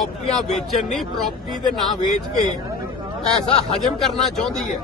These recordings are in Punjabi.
ਪ੍ਰਾਪਰਟੀਆਂ ਵੇਚਣ ਨਹੀਂ ਪ੍ਰਾਪਰਟੀ ਦੇ ਨਾਂ ਵੇਚ ਕੇ ਪੈਸਾ ਹਜਮ ਕਰਨਾ ਚਾਹੁੰਦੀ ਹੈ।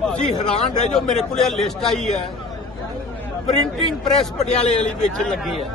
ਤੁਸੀਂ ਹੈਰਾਨ ਰਹਿ ਜਾਓ, ਮੇਰੇ ਕੋਲ ਇਹ ਲਿਸਟ ਆਈ ਹੈ। ਪ੍ਰਿੰਟਿੰਗ ਪ੍ਰੈਸ ਪਟਿਆਲੇ ਵਾਲੀ ਵੇਚਣ ਲੱਗੀ ਹੈ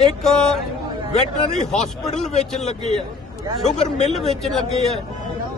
ਇੱਕ ਵੈਟਰਨਰੀ ਹਸਪੀਟਲ ਵੇਚਣ ਲੱਗੇ ਆ। ਸ਼ੂਗਰ ਮਿਲ ਵੇਚਣ ਲੱਗੇ ਆ।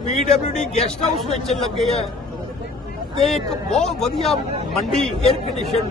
ਪੀਡਬਲਯੂਡੀ ਗੈਸਟ ਹਾਊਸ ਵੇਚਣ ਲੱਗੇ ਆ। ਤੇ ਇੱਕ ਬਹੁਤ ਵਧੀਆ ਮੰਡੀ 에ਅਰ ਕੰਡੀਸ਼ਨ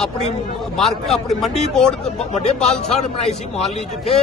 ਆਪਣੀ ਮਾਰਕ, ਆਪਣੀ ਮੰਡੀ ਬੋਰਡ ਵੱਡੇ ਬਾਲਸਾਂ ਨੇ ਬਣਾਈ ਸੀ ਮੁਹਾਲੀ, ਜਿੱਥੇ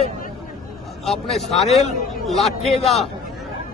ਆਪਣੇ ਸਾਰੇ ਇਲਾਕੇ ਦਾ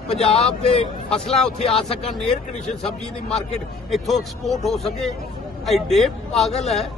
ਪੰਜਾਬ ਦੇ ਫਸਲਾਂ ਉੱਥੇ ਆ ਸਕਣ 에ਅਰ ਕੰਡੀਸ਼ਨ ਸਬਜ਼ੀ ਦੀ ਮਾਰਕੀਟ ਇੱਥੋਂ ਐਕਸਪੋਰਟ ਹੋ ਸਕੇ। ਐਡੇ ਪਾਗਲ ਹੈ।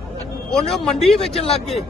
ਉਹਨੇ ਮੰਡੀ ਵੇਚਣ ਲੱਗ। ਗਏ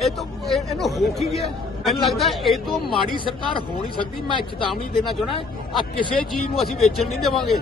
ਇਹ ਤੋਂ ਇਹਨੂੰ ਹੋ ਕੀ ਗਿਆ? ਮੈਨੂੰ ਲੱਗਦਾ ਇਹ ਤੋਂ ਮਾੜੀ ਸਰਕਾਰ ਹੋ ਨਹੀਂ ਸਕਦੀ। ਮੈਂ ਚੇਤਾਵਨੀ ਦੇਣਾ ਚਾਹਣਾ ਆ ਕਿਸੇ ਚੀਜ਼ ਨੂੰ ਅਸੀਂ ਵੇਚਣ ਨਹੀਂ ਦੇਵਾਂਗੇ।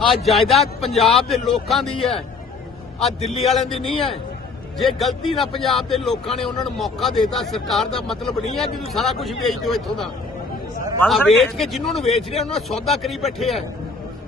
ਆ ਜਾਇਦਾਦ ਪੰਜਾਬ ਦੇ ਲੋਕਾਂ ਦੀ ਹੈ ਆ ਦਿੱਲੀ ਵਾਲਿਆਂ ਦੀ ਨਹੀਂ ਹੈ। ਜੇ ਗਲਤੀ ਨਾਲ ਪੰਜਾਬ ਦੇ ਲੋਕਾਂ ਨੇ ਉਹਨਾਂ ਨੂੰ ਮੌਕਾ ਦੇਤਾ ਸਰਕਾਰ ਦਾ ਮਤਲਬ ਨਹੀਂ ਹੈ ਕਿ ਤੁਸੀਂ ਸਾਰਾ ਕੁਝ ਵੇਚ ਦਿਓ ਇੱਥੋਂ ਦਾ। ਆ ਵੇਚ ਕੇ ਜਿਨ੍ਹਾਂ ਨੂੰ ਵੇਚ ਰਹੇ ਉਹਨਾਂ ਦਾ ਸੌਦਾ ਕਰੀ ਬੈਠੇ ਆ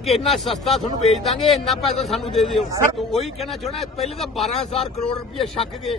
ਕਿ ਇੰਨਾ ਸਸਤਾ ਤੁਹਾਨੂੰ ਵੇਚ ਦਾਂਗੇ ਇੰਨਾ ਪੈਸਾ ਸਾਨੂੰ ਦੇ ਦਿਓ। ਤੇ ਉਹੀ ਕਹਿਣਾ ਚਾਹਣਾ ਪਹਿਲੇ ਤਾਂ 12000 ਕਰੋੜ ਰੁਪਏ ਛੱਕ ਗਏ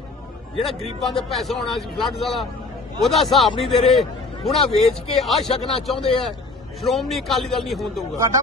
ਜਿਹੜਾ ਗਰੀਬਾਂ ਦੇ ਪੈਸਾ ਆਉਣਾ ਸੀ ਫਲੱਡ ਵਾਲਾ ਉਹਦਾ ਹਿਸਾਬ ਨਹੀਂ ਦੇ ਰਹੇ। ਹੁਣ ਆ ਵੇਚ ਕੇ ਆ ਛਕਣਾ ਚਾਹੁੰਦੇ ਆ ਸ਼੍ਰੋਮਣੀ ਅਕਾਲੀ ਦਲ ਨਹੀਂ ਹੋਣ ਦਊਗਾ।